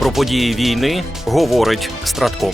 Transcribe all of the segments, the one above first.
Про події війни говорить Стратко.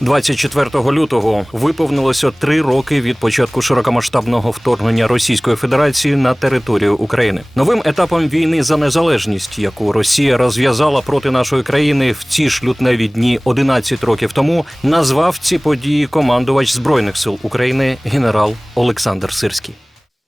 24 лютого виповнилося три роки від початку широкомасштабного вторгнення Російської Федерації на територію України. Новим етапом війни за незалежність, яку Росія розв'язала проти нашої країни в ці ж лютневі дні 11 років тому, назвав ці події командувач збройних сил України генерал Олександр Сирський.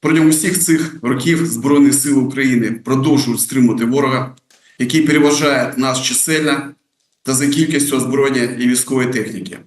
Протягом усіх цих років Збройні Сили України продовжують стримувати ворога, який переважає нас чисельно та за кількістю озброєння і військової техніки.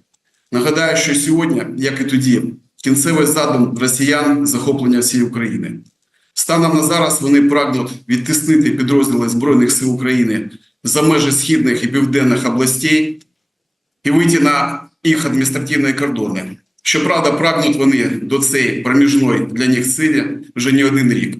Нагадаю, що сьогодні, як і тоді, кінцевий задум росіян захоплення всієї України. Станом на зараз вони прагнуть відтиснити підрозділи Збройних сил України за межі східних і південних областей і вийти на їх адміністративні кордони. Щоправда, прагнуть вони до цієї проміжної для них цілі вже не один рік.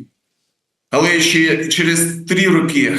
Але ще через три роки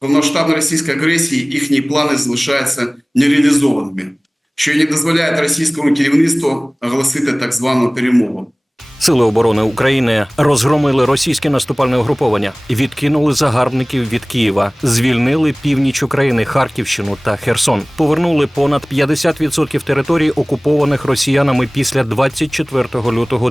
повноштабної російської агресії їхні плани залишаються нереалізованими, що не дозволяє російському керівництву оголосити так звану перемогу. Сили оборони України розгромили російське наступальне угруповання, відкинули загарбників від Києва, звільнили північ України, Харківщину та Херсон. Повернули понад 50% територій, окупованих росіянами після 24 лютого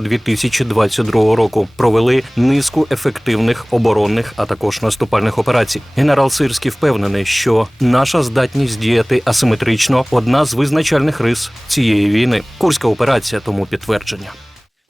2022 року. Провели низку ефективних оборонних, а також наступальних операцій. Генерал Сирський впевнений, що наша здатність діяти асиметрично одна з визначальних рис цієї війни. Курська операція тому підтвердження.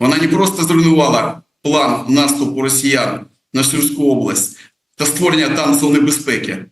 Вона не просто зруйнувала план наступу росіян на Сумську область та створення там зони безпеки.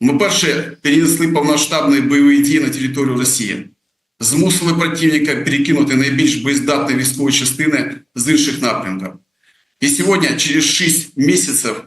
Ми перше перенесли повноштабні бойові дії на територію Росії, змусили противника перекинути найбільш боєздатні військові частини з інших напрямків. І сьогодні, через 6 місяців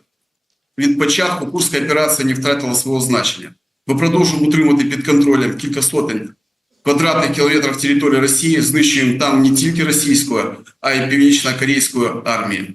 від початку Курська операція не втратила свого значення. Ми продовжуємо утримувати під контролем кілька сотень квадратних кілометрів території Росії, знищуємо там не тільки російську, а й північно-корейську армію.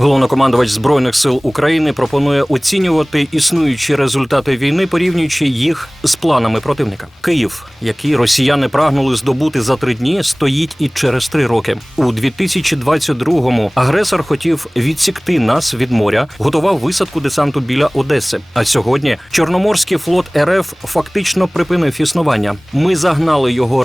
Головнокомандувач збройних сил України пропонує оцінювати існуючі результати війни, порівнюючи їх з планами противника. Київ, який росіяни прагнули здобути за три дні, стоїть і через три роки. У 2022-му агресор хотів відсікти нас від моря, готував висадку десанту біля Одеси. А сьогодні Чорноморський флот РФ фактично припинив існування. Ми загнали його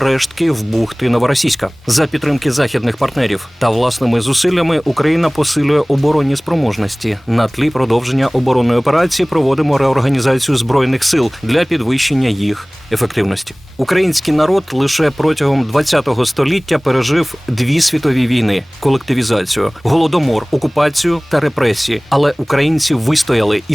рештки в бухти Новоросійська за підтримки західних партнерів та власними зусиллями Україна посилює оборонні спроможності. На тлі продовження оборонної операції проводимо реорганізацію збройних сил для підвищення їх ефективності. Український народ лише протягом ХХ століття пережив дві світові війни: колективізацію, голодомор, окупацію та репресії. Але українці вистояли і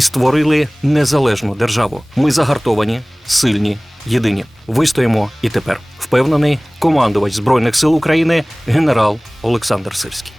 створили незалежну державу. Ми загартовані, сильні, єдині. Вистоїмо і тепер. Впевнений командувач збройних сил України генерал Олександр Сирський.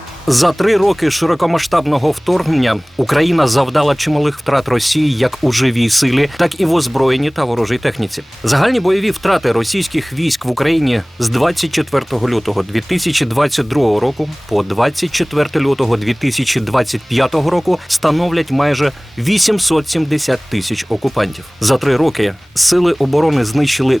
За три роки широкомасштабного вторгнення Україна завдала чималих втрат Росії як у живій силі, так і в озброєнні та ворожій техніці. Загальні бойові втрати російських військ в Україні з 24 лютого 2022 року по 24 лютого 2025 року становлять майже 870 тисяч окупантів. За три роки сили оборони знищили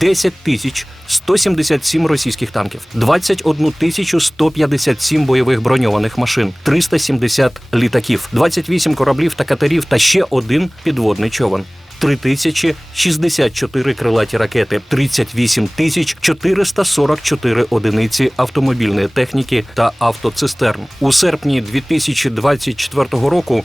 10 тисяч 177 російських танків, 21 тисячу 157 бойових броньованих машин, 370 літаків, 28 кораблів та катерів та ще один підводний човен. 3064 крилаті ракети, 38 тисяч 444 одиниці автомобільної техніки та автоцистерн. У серпні 2024 року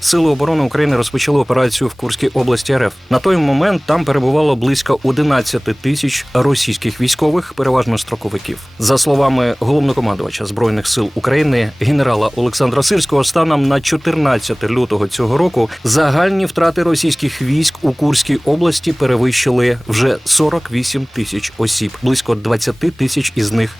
Сили оборони України розпочали операцію в Курській області РФ. На той момент там перебувало близько 11 тисяч російських військових, переважно строковиків. За словами головнокомандувача збройних сил України генерала Олександра Сирського, станом на 14 лютого цього року загальні втрати російських військ у Курській області перевищили вже 48 тисяч осіб. Близько 20 тисяч із них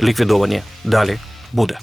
ліквідовані. Далі буде.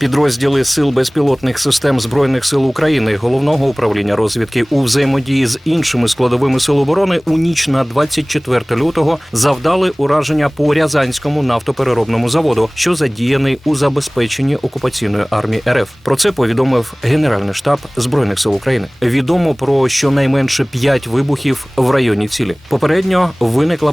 Підрозділи сил безпілотних систем збройних сил України, головного управління розвідки у взаємодії з іншими складовими сил оборони у ніч на 24 лютого завдали ураження по Рязанському нафтопереробному заводу, що задіяний у забезпеченні окупаційної армії РФ. Про це повідомив Генеральний штаб збройних сил України. Відомо про щонайменше 5 вибухів в районі цілі. Попередньо виникла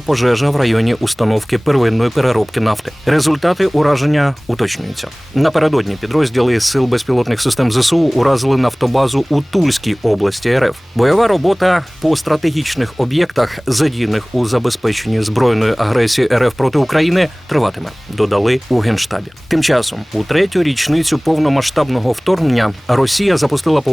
пожежа в районі установки первинної переробки нафти. Результати ураження уточнюються. Напередодні підрозділи сил безпілотних систем ЗСУ уразили нафтобазу у Тульській області РФ. Бойова робота по стратегічних об'єктах, задіяних у забезпеченні збройної агресії РФ проти України, триватиме. Додали у генштабі. Тим часом, у третю річницю повномасштабного вторгнення, Росія запустила по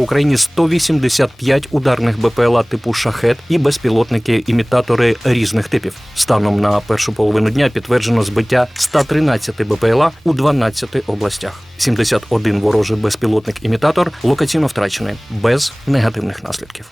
Україні 185 ударних БПЛА типу шахет і безпілотники-імітатори різних типів. Станом на першу половину дня підтверджено збиття 113 БПЛА у 12 областях. 71 ворожий безпілотник-імітатор локаційно втрачений без негативних наслідків.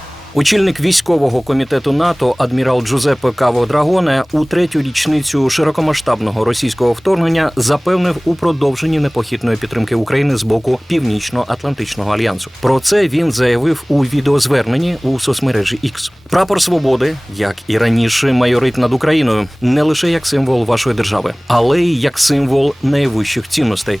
Очільник військового комітету НАТО адмірал Джузеппе Каво Драгоне у третю річницю широкомасштабного російського вторгнення запевнив у продовженні непохитної підтримки України з боку Північно-Атлантичного альянсу. Про це він заявив у відеозверненні у соцмережі X. Прапор свободи, як і раніше, майорить над Україною не лише як символ вашої держави, але й як символ найвищих цінностей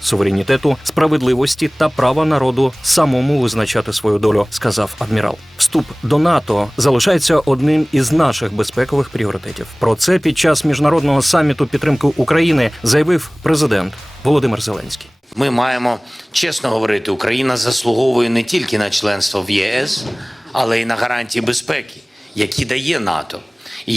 суверенітету, справедливості та права народу самому визначати свою долю, сказав адмірал. Вступ до НАТО залишається одним із наших безпекових пріоритетів. Про це під час міжнародного саміту підтримки України заявив президент Володимир Зеленський. Ми маємо чесно говорити, Україна заслуговує не тільки на членство в ЄС, але й на гарантії безпеки, які дає НАТО. І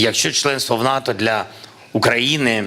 якщо членство в НАТО для України,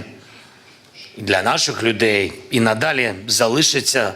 для наших людей і надалі залишиться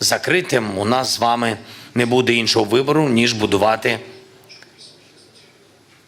закритим, у нас з вами не буде іншого вибору, ніж будувати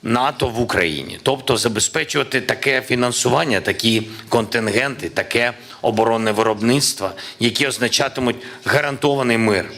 НАТО в Україні, тобто забезпечувати таке фінансування, такі контингенти, таке оборонне виробництво, які означатимуть гарантований мир.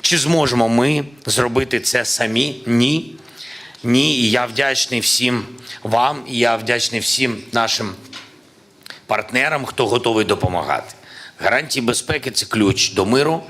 Чи зможемо ми зробити це самі? Ні. Ні. І я вдячний всім вам, і я вдячний всім нашим партнерам, хто готовий допомагати. Гарантії безпеки це ключ до миру,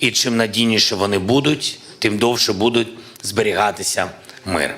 і чим надійніше вони будуть, тим довше будуть зберігатися мир.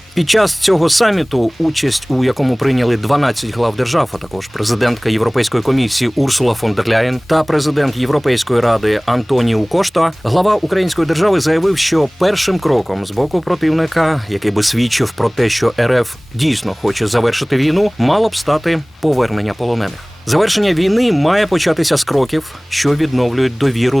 Під час цього саміту, участь у якому прийняли 12 глав держав, а також президентка Європейської комісії Урсула фон дер Ляєн та президент Європейської ради Антоніу Кошта, глава української держави заявив, що першим кроком з боку противника, який би свідчив про те, що РФ дійсно хоче завершити війну, мало б стати повернення полонених. Завершення війни має початися з кроків, що відновлюють довіру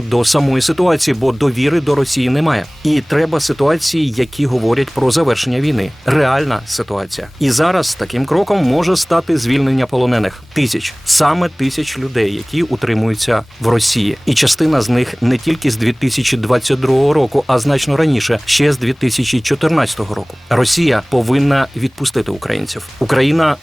до самої ситуації, бо довіри до Росії немає. І треба ситуації, які говорять про завершення війни. Реальна ситуація. І зараз таким кроком може стати звільнення полонених тисяч, саме тисяч людей, які утримуються в Росії. І частина з них не тільки з 2022 року, а значно раніше, ще з 2014 року. Росія повинна відпустити українців. Україна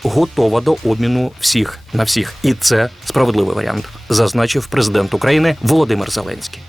готова до обміну всіх на всіх, і це справедливий варіант, зазначив президент України Володимир Зеленський.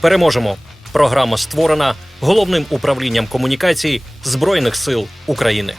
Переможемо. Програма створена головним управлінням комунікацій Збройних сил України.